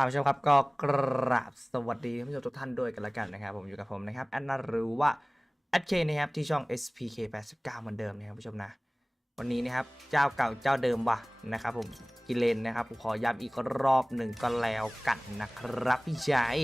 ท่านผู้ชมครับก็กราบสวัสดีท่านผู้ชมทุกท่านด้วยกันละกันนะครับผมอยู่กับผมนะครับแอนนารือว่าแอดเคนะครับที่ช่อง SPK 89เหมือนเดิมนะครับผู้ชมนะวันนี้นะครับเจ้าเก่าเจ้าเดิมว่ะนะครับผมกิเลนนะครับผมขอย้ำอีกรอบหนึ่งก็แล้วกันนะครับพี่ชาย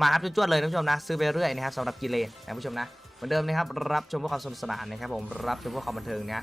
มาครับจวดๆเลยท่านผู้ชมนะซื้อไปเรื่อยนะครับสำหรับกิเลนนะผู้ชมนะเหมือนเดิมนะครับรับชมเพื่อความสนุกสนานนะครับผมรับชมเพื่อความบันเทิงนะ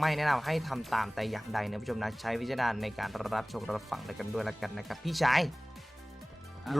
ไม่แนะนำให้ทำตามแต่อย่างใดนะผู้ชมนะใช้วิจารณญาณในการรับชมรับฟังกันด้วยละกันนะครับ พี่ชาย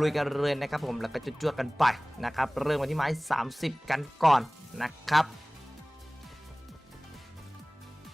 ลุยกันเลยนะครับผมแล้วก็จะจวดๆกันไปนะครับ เริ่มวันที่ไม้ 30 กันก่อนนะครับ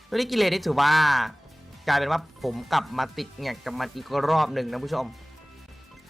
ตัวนี้กิเลนนี่ถือว่ากลายเป็นว่าผมกลับมาติดแงกกับมันอีกรอบหนึ่งนะผู้ชม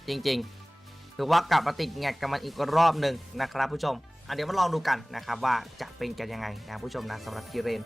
จริงๆถือว่ากลับมาติดแงกกับมันอีกรอบหนึ่งนะครับ ผู้ชมอะเดี๋ยวมาลองดูกันนะครับว่าจะเป็นกันยังไงนะผู้ชมนะสำหรับกิเลน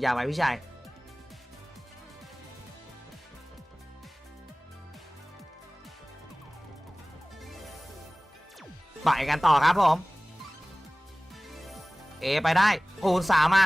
อย่าไปพี่ชาย ไปกันต่อครับผม เอไปได้ผู้สามมา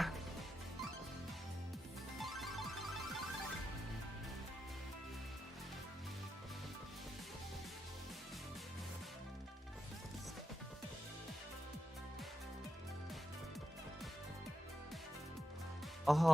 อ้โห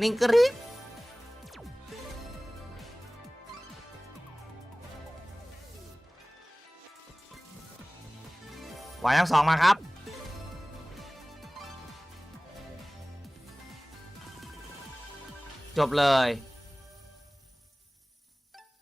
นิ่งกริ๊บหวายทั้งสองมาครับ จบเลย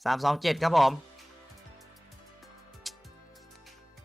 สามสองเจ็ดครับผม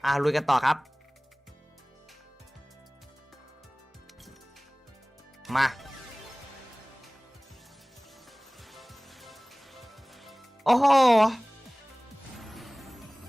อ่าลุยกันต่อครับ มาโอ้โห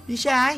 พี่ชาย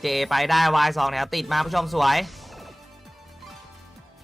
เจไปได้ Y2 แถวติดมาผู้ชมสวย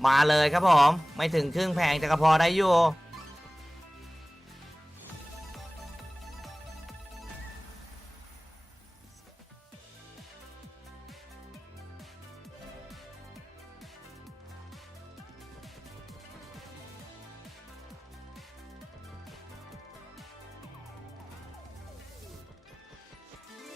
มาเลยครับผม ไม่ถึงครึ่งแพงแต่ก็พอได้อยู่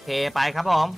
เทไปครับผม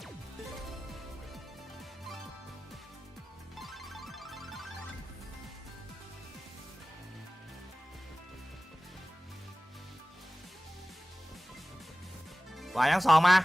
วายทั้งสองมา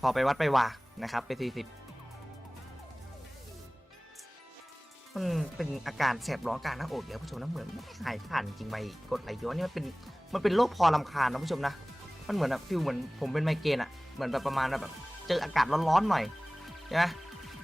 พอไปวัดไปว่านะครับ ไปสี่สิบ มันเป็นอาการแสบร้อนอาการหน้าอกเดี๋ยวผู้ชมนะเหมือนไม่หายผ่านจริงไปกดไหลย้อนนี่มันเป็นมันเป็นโรคพอลำคาญนะผู้ชมนะมันเหมือนแบบฟิลเหมือนผมเป็นไมเกรนอะเหมือนแบบประมาณแบบเจออากาศร้อนๆหน่อยใช่ไหม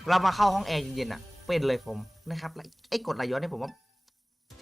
เรามาเข้าห้องแอร์เย็นๆอะเป็นเลยผมนะครับไอ้กดไหลย้อนเนี่ยผมว่า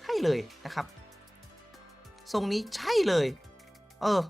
ใช่เลยนะครับ ทรงนี้ใช่เลย เออ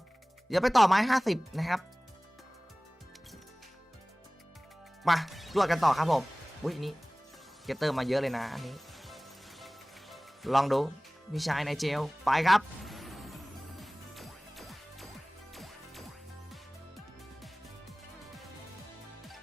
เดี๋ยวไปต่อไม้ห้าสิบนะครับมาลวดกันต่อครับผมอุ้ยนี่ เกตเตอร์มาเยอะเลยนะอันนี้ ลองดูพี่ชายในเจลไปครับ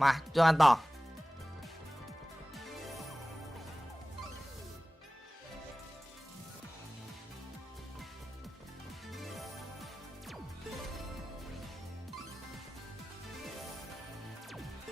มาจวกันต่อ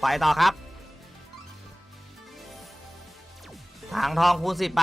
ไปต่อครับ ทางทองคูณสิบไป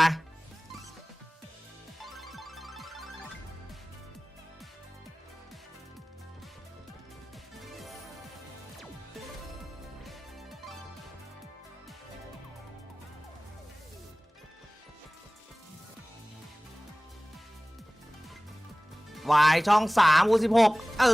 วายช่องสามคูณสิบหกเอ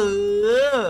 อ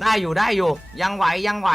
ได้อยู่ได้อยู่ ยังไหวยังไหว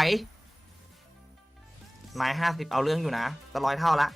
ไม้ห้าสิบเอาเรื่องอยู่นะจะร้อยเท่าละ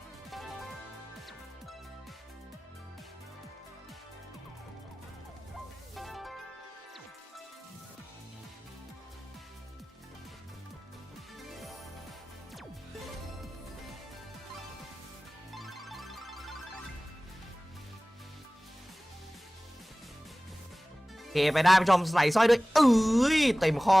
เคไปได้ผู้ชมใส่สร้อยด้วยเอ้ยเต็มข้อ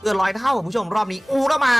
เอือบร้อยเท่าผู้ชมรอบนี้อู้แล้วมา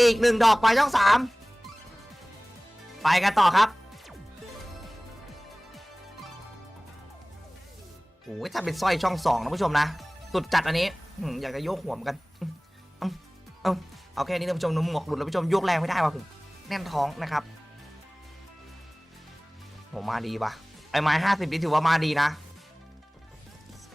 อีกหนึ่งดอกไปช่องสามไปกันต่อครับโอ้ยถ้าเป็นสร้อยช่องสองนะผู้ชมนะ สุดจัดอันนี้อยากจะโยกหัวเหมือนกัน เอาเอาแค่นี้นะผู้ชมน้ำหมวกหลุดแล้วผู้ชมโยกแรงไม่ได้ว่ะผมแน่นท้องนะครับโหมาดีว่ะไอ้ไม้ห้าสิบนี่ถือว่ามาดีนะ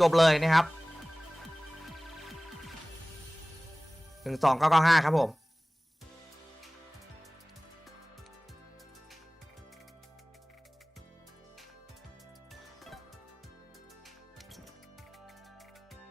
จบเลยนะครับหนึ่งสองเก้าเก้าห้าครับผม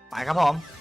ไปครับผม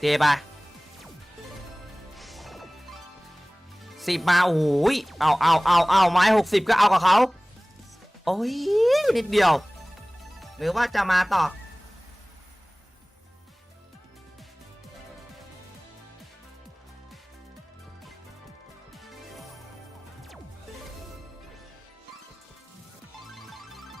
เจไปสิบมาโอ้ยเอาเอาเอาเอาไม้หกสิบก็เอากับเขาโอ้ยนิดเดียว หรือว่าจะมาต่อ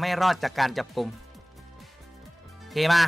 ไม่รอดจากการจับกลุ่มโอเคมา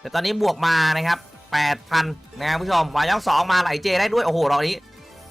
แต่ตอนนี้บวกมานะครับ8,000นะครับผู้ชมวายองสองมาไหลเจได้ด้วย โอ้โหรอบนี้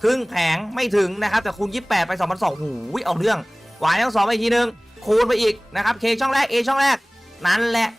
ครึ่งแผงไม่ถึงนะครับ แต่คูณ 28 ไป 2,200หูยเอาเรื่องวายองสองไปอีกทีนึง คูณไปอีกนะครับเคช่องแรกเอช่องแรก นั่นแหละ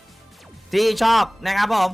ที่ชอบนะครับผม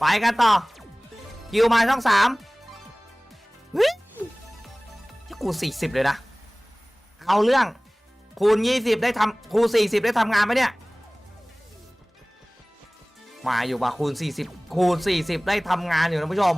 ไปกันต่อคิวมาช่องสามเฮ้ยที่คู40 เลยนะ เอาเรื่องคูณ20ได้ทำคูณ40ได้ทำงานไหมเนี่ย มาอยู่ว่าคูณ40คูณ40ได้ทำงานอยู่นะผู้ชม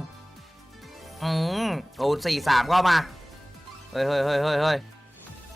อืมคูณ43ก็มาเฮ้ยเฮ้ยเฮ้ยเฮ้ยเฮ้ย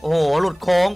โอ้โห หลุดโค้ง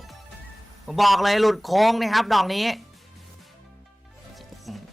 ผมบอกเลยหลุดโค้งนะครับ ดอกนี้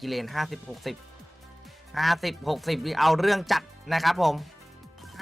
กิเลน50 60 50 60นี่เอาเรื่องจัดนะครับผม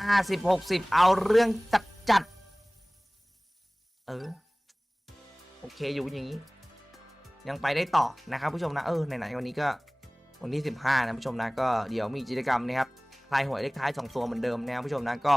ห้าสิบหกสิบเอาเรื่องจัดจัด เออ โอเคอยู่อย่างนี้ ยังไปได้ต่อนะครับผู้ชมนะ เออไหนๆวันนี้ก็วันที่สิบห้านะผู้ชมนะก็เดี๋ยวมีกิจกรรมนะครับทายหวยเลขท้ายสองตัวเหมือนเดิมนะครับผู้ชมนะก็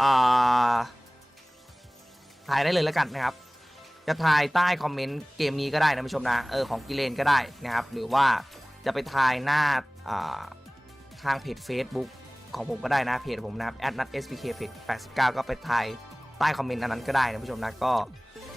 อ่าทายได้เลยแล้วกันนะครับ จะทายใต้คอมเมนต์เกมนี้ก็ได้นะผู้ชมนะเออของกิเลนก็ได้นะครับ หรือว่าจะไปทายหน้าอ่าทางเพจ Facebook ของผมก็ได้นะเพจผมนะครับแอดนัท SPK เพจ89 ก็ไปทาย ใต้คอมเมนต์อันนั้นก็ได้นะผู้ชมนะก็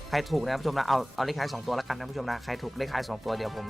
ใครถูกนะผู้ชมนะเอาเอาเลขท้าย2ตัวแล้วกันนะผู้ชมนะใครถูกเลขท้าย2ตัวเดี๋ยวผม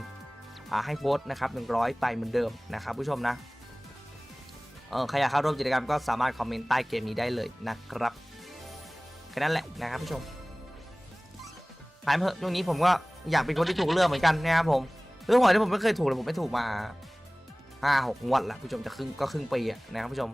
ให้โพสต์นะครับ100ไปเหมือนเดิมนะครับผู้ชมนะเออใครอยากเข้าร่วมกิจกรรมก็สามารถคอมเมนต์ใต้เกมนี้ได้เลยนะครับแค่นั้นแหละนะครับผู้ชมหายเถอะช่วงนี้ผมก็อยากเป็นคนที่ถูกเลือกเหมือนกันนะครับผมเรื่องหวยที่ผมไม่เคยถูกเลยผมไม่ถูกมาห้าหกงวดละผู้ชมจะครึ่งก็ครึ่งปีอะนะครับผู้ชม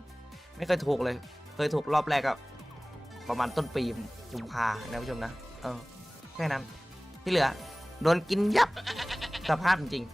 ไม่เคยถูกเลย เคยถูกรอบแรกก็ ประมาณต้นปีกุมภานะผู้ชมนะเออแค่นั้นที่เหลือ โดนกินยับสภาพจริง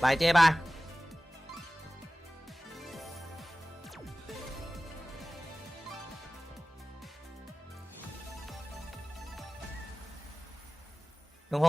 ไปเจ๊ไป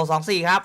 กสองสี่ครับ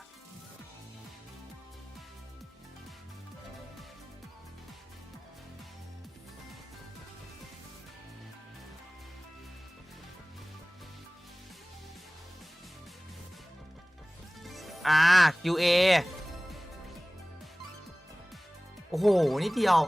อ่า QA โอ้โห นิดเดียว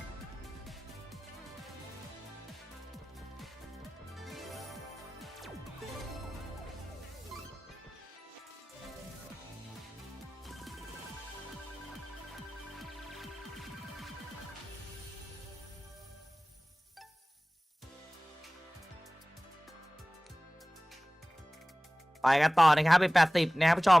ไปกันต่อนะครับเป็น 80 นะครับผู้ชม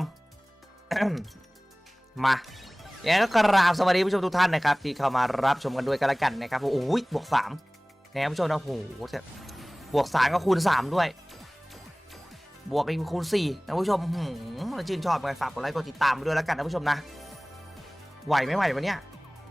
มาอย่างนั้นก็กราบสวัสดีผู้ชมทุกท่านนะครับ ที่เข้ามารับชมกันด้วยกันละกันนะครับโอ้ยบวกสามนะครับผู้ชมนะโอ้โหบวกสามก็คูณสามด้วย บวกอีกคูณสี่นะผู้ชมหืมเราชื่นชอบกันฝากกดไลค์กดติดตามไปด้วยแล้วกันนะผู้ชมนะ ไหวไม่ไหววะเนี่ย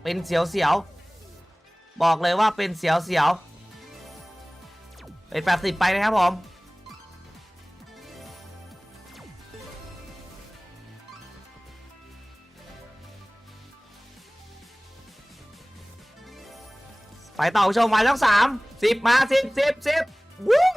เป็นเสียวเสียวบอกเลยว่าเป็นเสียวเสียวเป็นแปดสิบไปนะครับผม ไปต่อผู้ชมไปทั้งสามสิบมาสิบสิบสิบวู้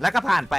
แล้วก็ผ่านไป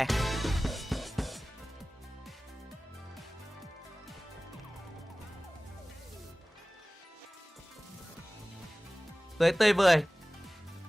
เตยเตยเบย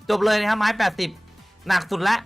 จบเลยนะครับไม้แปดสิบหนักสุดแล้ว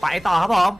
ไปต่อครับผม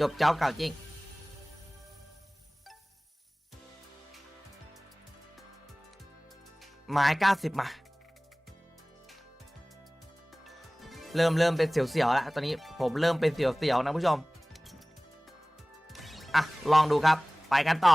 จบเจ้าเก่าจริง ไม้90มา เริ่มเริ่มเป็นเสียวๆแล้วตอนนี้ผมเริ่มเป็นเสียวๆนะผู้ชม อะ ลองดูครับ ไปกันต่อ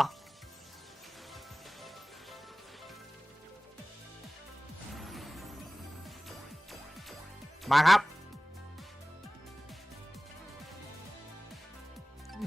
มาครับ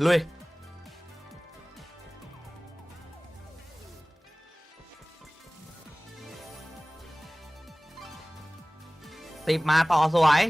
ลุย ติดมาต่อสวย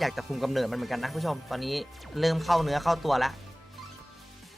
อยากจะคุมกำเนิดมันเหมือนกันนะผู้ชม ตอนนี้เริ่มเข้าเนื้อเข้าตัวแล้ว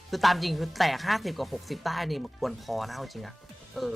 คือตามจริงคือแตกห้าสิบกับหกสิบใต้นี่มันควรพอนะจริงอะเออ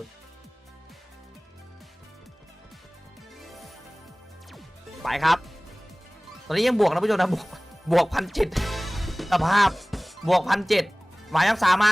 ไปครับ ตอนนี้ยังบวกนะผู้ชมนะบวกบวกพันเจ็ดสภาพบวกพันเจ็ดหมายทั้งสามมา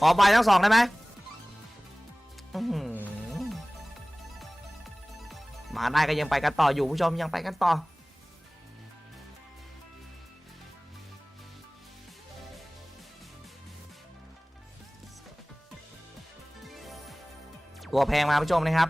ขอใบทั้งสองได้ไหมหมาได้ก็ยังไปกันต่ออยู่ผู้ชมยังไปกันต่อตัวแพงมาผู้ชมนะครับ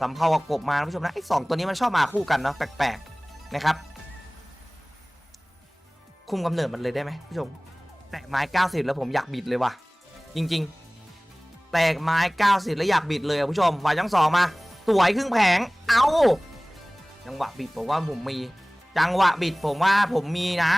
สำเภากับกบมานะผู้ชมนะไอ้สองตัวนี้มันชอบมาคู่กันเนาะแปลกๆนะครับ คุมกำเนิดมันเลยได้ไหมผู้ชม แตกไม้90 แล้วผมอยากบิดเลยว่ะ จริง ๆ แตกไม้90 แล้วอยากบิดเลยอะผู้ชมวายจังสองมาสวยครึ่งแผงเอาจังหวะบิดผมว่าผมมี จังหวะบิดผมว่าผมมีนะ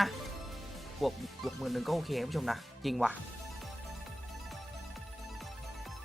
บวกบวกหมื่นหนึ่งก็โอเคผู้ชมนะจริงว่ะ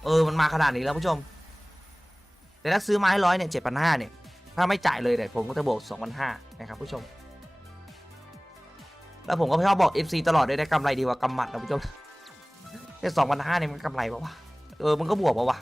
เออมันมาขนาดนี้แล้วผู้ชม แต่ถ้าซื้อไม้ร้อยเนี่ยเจ็ดพันห้าเนี่ย ถ้าไม่จ่ายเลยเนี่ยผมก็จะบวกสองพันห้านะครับผู้ชม แล้วผมก็ชอบบอก FC ตลอดเลยได้กำไรดีกว่ากำหมัดนะผู้ชมแค่สองพันห้าเนี่ยมันกำไรปะวะเออมันก็บวกปะวะ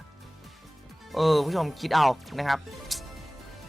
เออผู้ชมคิดเอานะครับ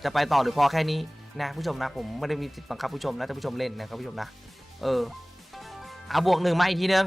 จะไปต่อหรือพอแค่นี้นะผู้ชมนะ ผมไม่ได้มีสิทธิ์บังคับผู้ชมนะถ้าผู้ชมเล่นนะครับผู้ชมนะ เออเอาบวกหนึ่งมาอีกทีนึง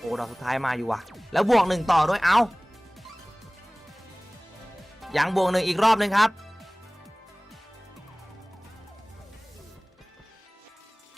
โอ้ดอกสุดท้ายมาอยู่ว่ะ แล้วบวกหนึ่งต่อด้วยเอายังบวกหนึ่งอีกรอบหนึ่งครับ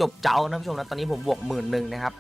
จบเจ้านะผู้ชมนะตอนนี้ผมบวกหมื่นหนึ่งนะครับ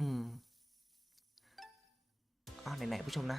อืมอ้าวไหนๆผู้ชมนะ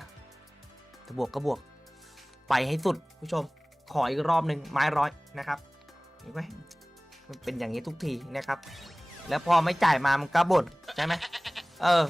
จะบวกก็บวก ไปให้สุดผู้ชมขออีกรอบหนึ่งไม้ร้อยนะครับเห็นไหม มันเป็นอย่างนี้ทุกทีนะครับ แล้วพอไม่จ่ายมามันก็บ่นใช่ไหมเออ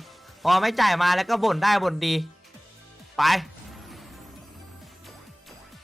พอไม่จ่ายมาแล้วก็บ่นได้บ่นดี ไป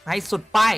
ให้สุดป้าย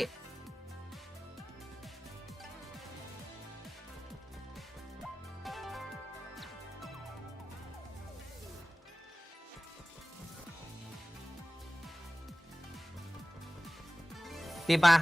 ตีมา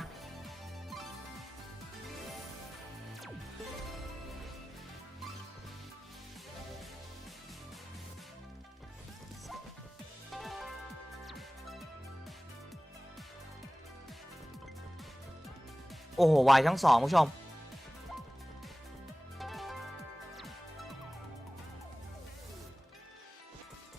โอ้โหวายทั้งสองผู้ชม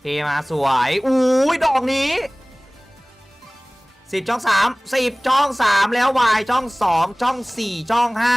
เคมาสวย อุ้ยดอกนี้สิบจ้องสามสิบจ้องสามแล้ววายจ้องสองจ้องสี่จ้องห้า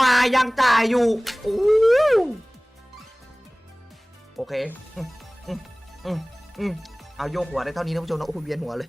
มายังจ่ายอยู่โอ้โอเค อืมอืมอืม เอาโยกหัวได้เท่านี้ท่านผู้ชมนะโอ้โหเวียนหัวเลย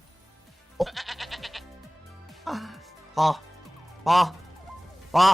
พอพอพอ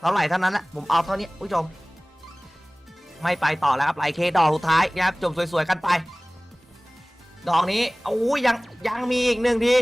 เท่าไหร่เท่านั้นแหละผมเอาเท่านี้ผู้ชม ไม่ไปต่อแล้วครับไหลเคดอกสุดท้ายนะครับจบสวยๆกันไป ดอกนี้โอ้ยยังยังมีอีกหนึ่งที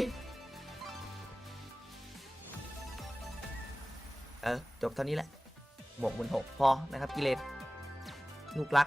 เออจบเท่านี้แหละบวกหมื่นหกพอนะครับกิเลนลูกรัก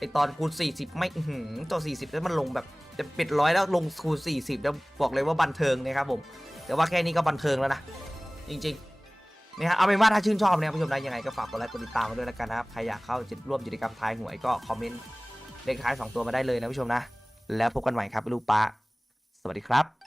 ไอตอนคูณ40 ไม่อื้อหือตัว 40 แล้วมันลงแบบจะปิดร้อยแล้วลงคูณ40 แล้วบอกเลยว่าบันเทิงนะครับผม แต่ว่าแค่นี้ก็บันเทิงแล้วนะ จริงๆนะฮะเอาเป็นว่าถ้าชื่นชอบนะครับผู้ชมนะยังไงก็ฝากกดไลค์กดติดตามมาด้วยแล้วกันนะครับ ใครอยากเข้าร่วมกิจกรรมทายหวยก็คอมเมนต์เลขท้าย 2 ตัวมาได้เลยนะผู้ชมนะ แล้วพบกันใหม่ครับลูกป้าสวัสดีครับ